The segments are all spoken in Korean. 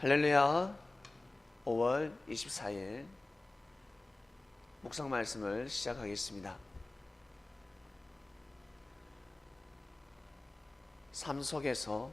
할렐루야 5월 24일 묵상 말씀을 시작하겠습니다. 삶 속에서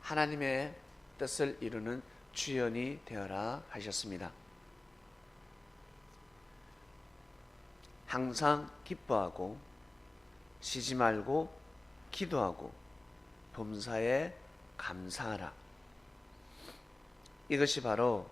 하나님의 뜻을 이루는 주연이 되어라 하셨습니다. 항상 기뻐하고 쉬지 말고 기도하고 범사에 감사하라. 이것이 바로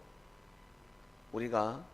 우리가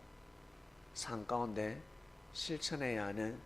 삶 가운데 실천해야 하는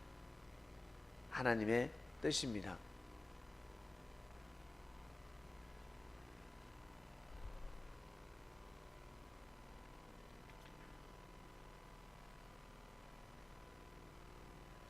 하나님의 뜻입니다.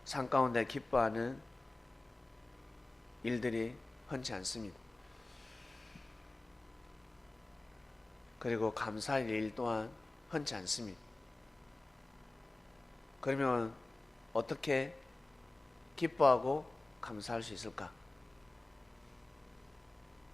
삶 가운데 기뻐하는 일들이 흔치 않습니다. 그리고 감사할 일 또한 흔치 않습니다. 그러면 어떻게 기뻐하고 감사할 수 있을까?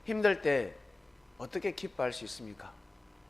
힘들 때 어떻게 기뻐할 수 있습니까?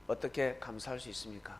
어떻게 감사할 수 있습니까?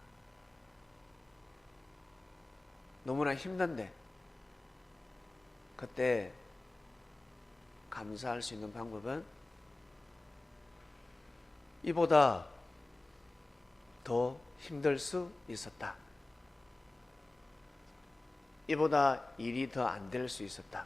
너무나 힘든데 그때 감사할 수 있는 방법은 이보다 더 힘들 수 있었다. 이보다 일이 더 안 될 수 있었다.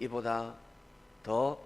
이보다 더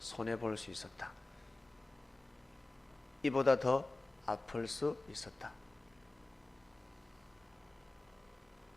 손해 볼 수 있었다. 이보다 더 아플 수 있었다.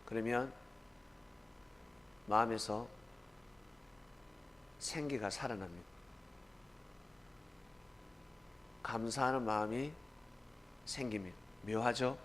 그러면 마음에서 생기가 살아납니다. 감사하는 마음이 생깁니다. 묘하죠?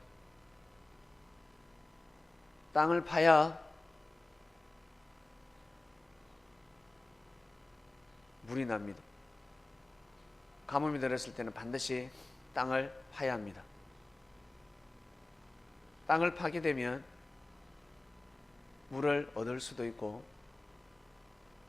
땅을 파야 물이 납니다. 가뭄이 들었을 때는 반드시 땅을 파야 합니다. 땅을 파게 되면 물을 얻을 수도 있고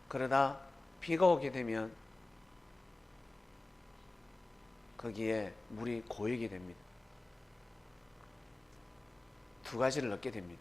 그러다 비가 오게 되면 거기에 물이 고이게 됩니다. 두 가지를 얻게 됩니다.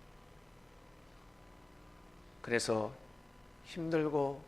그래서 힘들고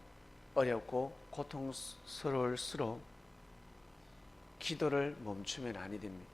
어렵고 고통스러울수록 기도를 멈추면 아니 됩니다.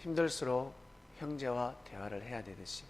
힘들수록 형제와 대화를 해야 되듯이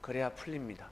그래야 풀립니다.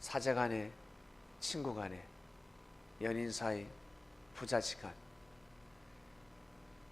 사제 간에 친구 간에 연인 사이 부자지 간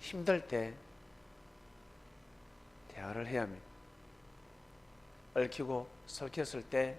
힘들 때 대화를 해야 합니다. 얽히고 설켰을 때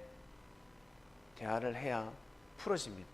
대화를 해야 풀어집니다.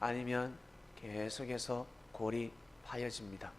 아니면 계속해서 골이 파여집니다.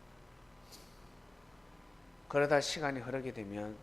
그러다 시간이 흐르게 되면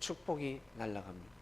축복이 날아갑니다.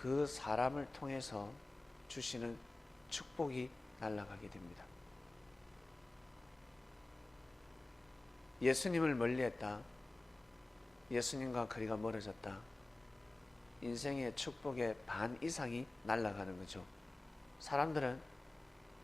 그 사람을 통해서 주시는 축복이 날아가게 됩니다. 예수님을 멀리했다. 예수님과 거리가 멀어졌다. 인생의 축복의 반 이상이 날아가는 거죠. 사람들은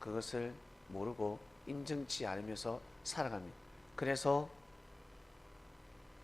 그것을 모르고 인정치 않으면서 살아갑니다. 그래서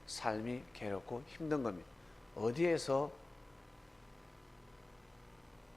삶이 괴롭고 힘든 겁니다. 어디에서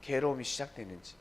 괴로움이 시작되는지,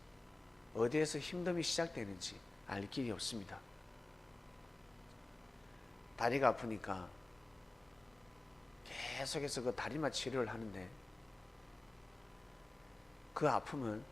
어디에서 힘듦이 시작되는지 알 길이 없습니다. 다리가 아프니까 계속해서 그 다리만 치료를 하는데 그 아픔은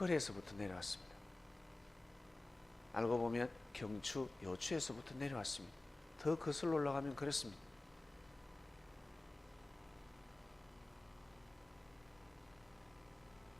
허리에서부터 내려왔습니다. 알고 보면 경추, 요추에서부터 내려왔습니다. 더 거슬러 올라가면 그렇습니다.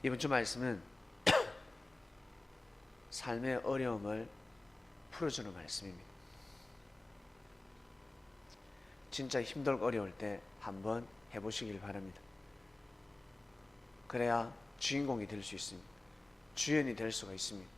이번 주 말씀은 삶의 어려움을 풀어주는 말씀입니다. 진짜 힘들고 어려울 때 한번 해보시길 바랍니다. 그래야 주인공이 될 수 있습니다. 주연이 될 수가 있습니다.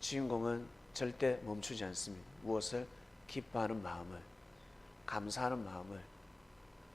주인공은 절대 멈추지 않습니다. 무엇을 기뻐하는 마음을, 감사하는 마음을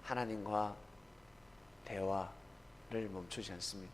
하나님과 대화 를 멈추지 않습니다.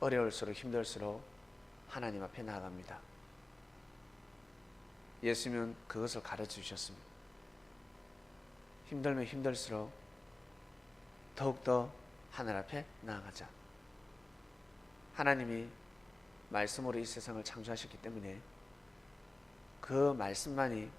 어려울수록 힘들수록 하나님 앞에 나아갑니다. 예수님은 그것을 가르쳐 주셨습니다. 힘들면 힘들수록 더욱더 하늘 앞에 나아가자. 하나님이 말씀으로 이 세상을 창조하셨기 때문에 그 말씀만이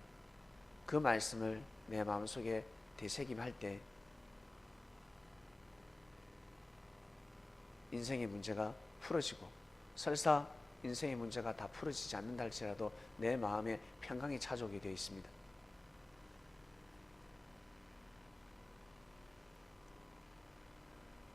그 말씀을 내 마음속에 되새김할 때 인생의 문제가 풀어지고 설사 인생의 문제가 다 풀어지지 않는다 할지라도 내 마음에 평강이 찾아오게 되어 있습니다.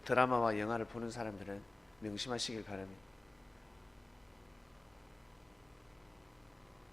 드라마와 영화를 보는 사람들은 명심하시길 바랍니다.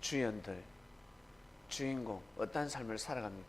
주연들, 주인공, 어떠한 삶을 살아갑니다.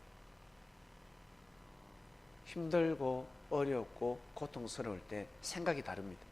힘들고 어렵고 고통스러울 때 생각이 다릅니다.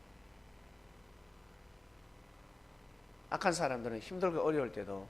악한 사람들은 힘들고 어려울 때도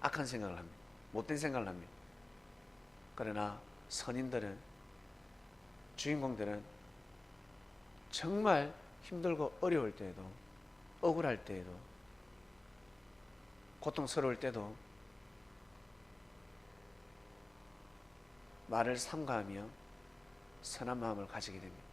악한 생각을 합니다. 못된 생각을 합니다. 그러나 선인들은 주인공들은 정말 힘들고 어려울 때에도 억울할 때에도 고통스러울 때도 말을 삼가하며 선한 마음을 가지게 됩니다.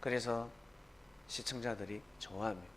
그래서 시청자들이 좋아합니다.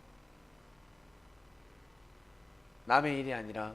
남의 일이 아니라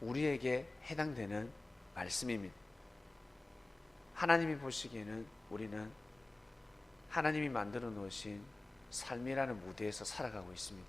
우리에게 해당되는 말씀입니다. 하나님이 보시기에는 우리는 하나님이 만들어 놓으신 삶이라는 무대에서 살아가고 있습니다.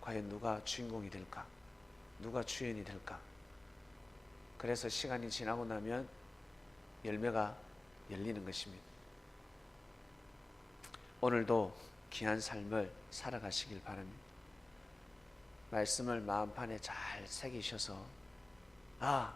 과연 누가 주인공이 될까? 누가 주연이 될까? 그래서 시간이 지나고 나면 열매가 열리는 것입니다. 오늘도 귀한 삶을 살아가시길 바랍니다. 말씀을 마음판에 잘 새기셔서 아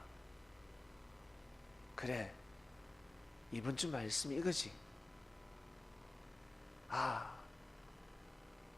그래 이번 주 말씀이 이거지 아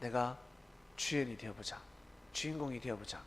내가 주연이 되어보자 주인공이 되어보자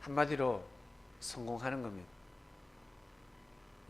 한마디로 성공하는 겁니다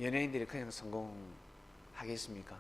연예인들이 그냥 성공하겠습니까?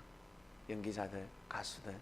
연기자들, 가수들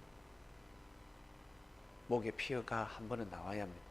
목에 피어가 한 번은 나와야 합니다.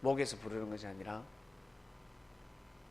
목에서 부르는 것이 아니라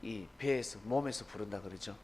이 배에서 몸에서 부른다 그러죠.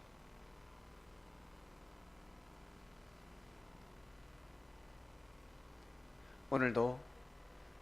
오늘도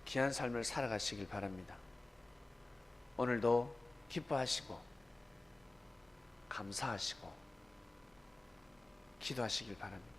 귀한 삶을 살아가시길 바랍니다. 오늘도 기뻐하시고 감사하시고 기도하시길 바랍니다.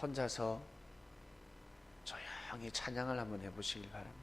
혼자서 조용히 찬양을 한번 해보시길 바랍니다.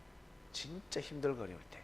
진짜 힘들거려울 때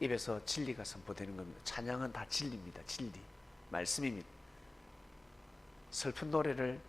입에서 진리가 선포되는 겁니다. 찬양은 다 진리입니다. 진리 말씀입니다. 슬픈 노래를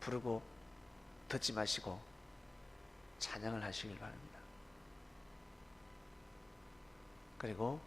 부르고 듣지 마시고 찬양을 하시길 바랍니다. 그리고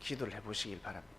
기도를 해보시길 바랍니다.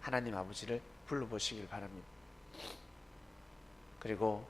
하나님 아버지를 불러보시길 바랍니다. 그리고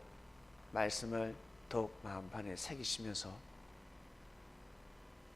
말씀을 더욱 마음판에 새기시면서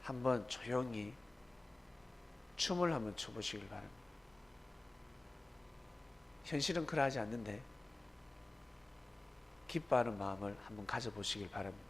한번 조용히 춤을 한번 춰보시길 바랍니다. 현실은 그러하지 않는데 기뻐하는 마음을 한번 가져보시길 바랍니다.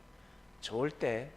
좋을 때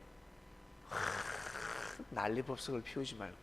난리 법석을 피우지 말고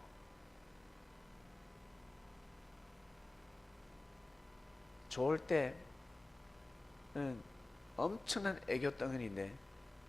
좋을 때는 엄청난 애교 덩어리인데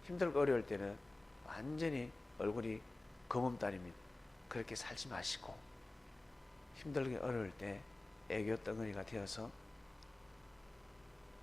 힘들고 어려울 때는 완전히 얼굴이 검은딸입니다. 그렇게 살지 마시고 힘들게 어려울 때 애교 덩어리가 되어서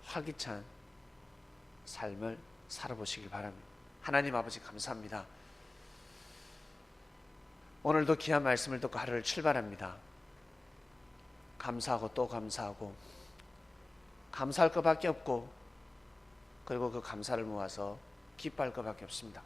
활기찬 삶을 살아보시길 바랍니다. 하나님 아버지 감사합니다. 오늘도 귀한 말씀을 듣고 하루를 출발합니다. 감사하고 또 감사하고 감사할 것밖에 없고 그리고 그 감사를 모아서 기뻐할 것밖에 없습니다.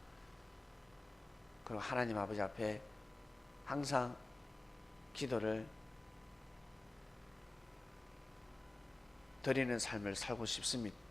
그리고 하나님 아버지 앞에 항상 기도를 드리는 삶을 살고 싶습니다.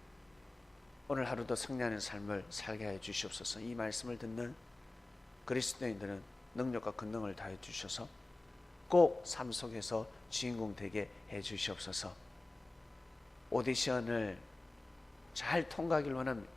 오늘 하루도 승리하는 삶을 살게 해 주시옵소서. 이 말씀을 듣는 그리스도인들은 능력과 권능을 다해 주셔서 꼭 삶 속에서 주인공 되게 해 주시옵소서. 오디션을 잘 통과하길 원합니다.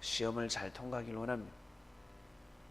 시험을 잘 통과하길 원합니다.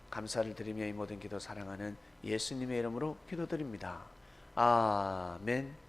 감사를 드리며 이 모든 기도 사랑하는 예수님의 이름으로 기도드립니다. 아멘.